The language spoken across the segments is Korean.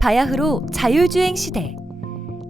바야흐로 자율주행 시대.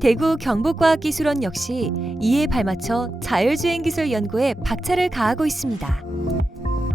대구 경북과학기술원 역시 이에 발맞춰 자율주행 기술 연구에 박차를 가하고 있습니다.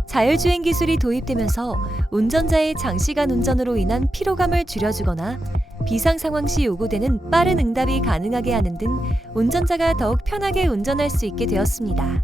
자율주행 기술이 도입되면서 운전자의 장시간 운전으로 인한 피로감을 줄여주거나 비상 상황 시 요구되는 빠른 응답이 가능하게 하는 등 운전자가 더욱 편하게 운전할 수 있게 되었습니다.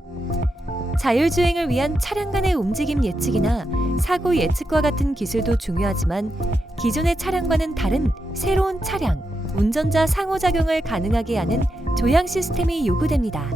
자율주행을 위한 차량 간의 움직임 예측이나 사고 예측과 같은 기술도 중요하지만 기존의 차량과는 다른 새로운 차량, 운전자 상호작용을 가능하게 하는 조향 시스템이 요구됩니다.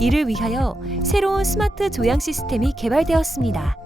이를 위하여 새로운 스마트 조향 시스템이 개발되었습니다.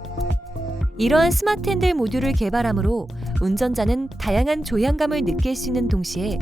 이러한 스마트 핸들 모듈을 개발함으로 운전자는 다양한 조향감을 느낄 수 있는 동시에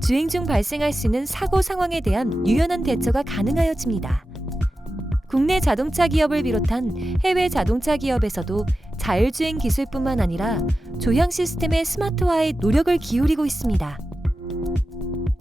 주행 중 발생할 수 있는 사고 상황에 대한 유연한 대처가 가능하여집니다. 국내 자동차 기업을 비롯한 해외 자동차 기업에서도 자율주행 기술뿐만 아니라 조향 시스템의 스마트화에 노력을 기울이고 있습니다.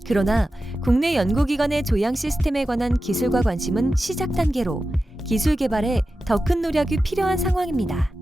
그러나 국내 연구기관의 조향 시스템에 관한 기술과 관심은 시작 단계로 기술 개발에 더 큰 노력이 필요한 상황입니다.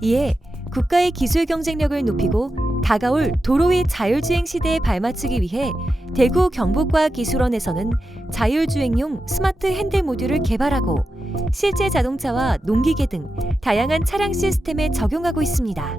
이에 국가의 기술 경쟁력을 높이고 다가올 도로 위 자율주행 시대에 발맞추기 위해 대구 경북과학기술원에서는 자율주행용 스마트 핸들 모듈을 개발하고 실제 자동차와 농기계 등 다양한 차량 시스템에 적용하고 있습니다.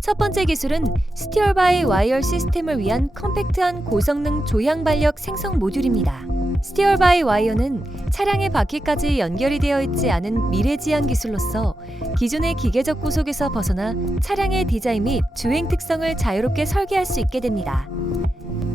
첫 번째 기술은 스티어 바이 와이어 시스템을 위한 컴팩트한 고성능 조향 반력 생성 모듈입니다. 스티어 바이 와이어는 차량의 바퀴까지 연결이 되어 있지 않은 미래지향 기술로서 기존의 기계적 구속에서 벗어나 차량의 디자인 및 주행 특성을 자유롭게 설계할 수 있게 됩니다.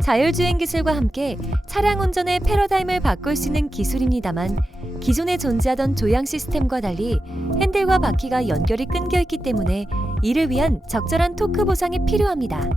자율주행 기술과 함께 차량 운전의 패러다임을 바꿀 수 있는 기술입니다만 기존에 존재하던 조향 시스템과 달리 핸들과 바퀴가 연결이 끊겨 있기 때문에 이를 위한 적절한 토크 보상이 필요합니다.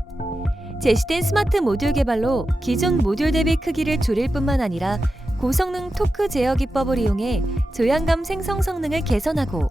제시된 스마트 모듈 개발로 기존 모듈 대비 크기를 줄일 뿐만 아니라 고성능 토크 제어 기법을 이용해 조향감 생성 성능을 개선하고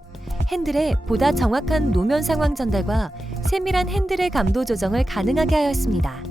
핸들의 보다 정확한 노면 상황 전달과 세밀한 핸들의 감도 조정을 가능하게 하였습니다.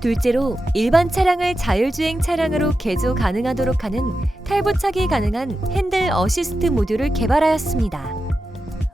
둘째로 일반 차량을 자율주행 차량으로 개조 가능하도록 하는 탈부착이 가능한 핸들 어시스트 모듈을 개발하였습니다.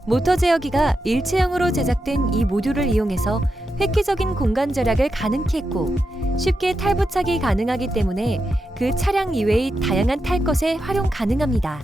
모터 제어기가 일체형으로 제작된 이 모듈을 이용해서 획기적인 공간 절약을 가능케 했고 쉽게 탈부착이 가능하기 때문에 그 차량 이외의 다양한 탈 것에 활용 가능합니다.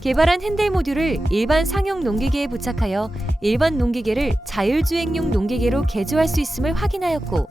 개발한 핸들 모듈을 일반 상용 농기계에 부착하여 일반 농기계를 자율주행용 농기계로 개조할 수 있음을 확인하였고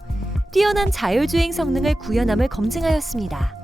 뛰어난 자율주행 성능을 구현함을 검증하였습니다.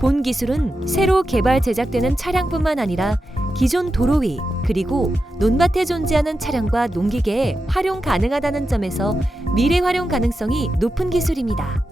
본 기술은 새로 개발 제작되는 차량뿐만 아니라 기존 도로 위 그리고 논밭에 존재하는 차량과 농기계에 활용 가능하다는 점에서 미래 활용 가능성이 높은 기술입니다.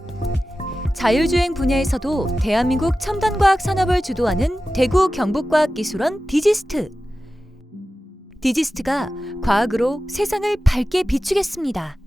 자율주행 분야에서도 대한민국 첨단과학 산업을 주도하는 대구 경북과학기술원 디지스트. 디지스트가 과학으로 세상을 밝게 비추겠습니다.